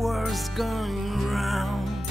world's going round.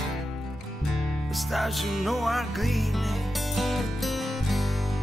The stars you know are gleaming,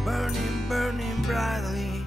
burning, burning brightly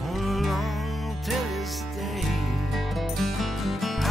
on a long this day.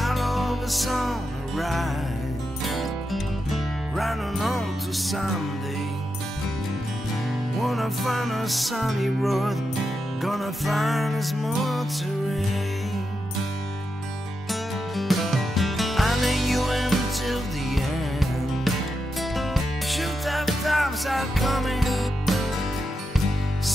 Out of the sunrise, running on to Sunday. Wanna find a sunny road, gonna find a small terrain.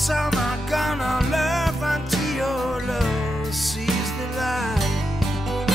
Some are gonna love until your love sees the light.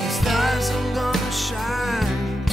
The stars are gonna shine.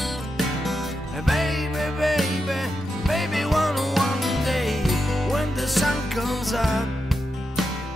Baby, baby, baby, one one day when the sun comes up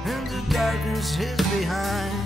and the darkness is behind.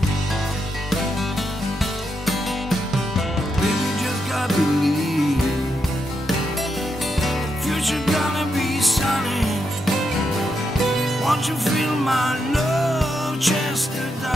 Don't you feel my love, Chester?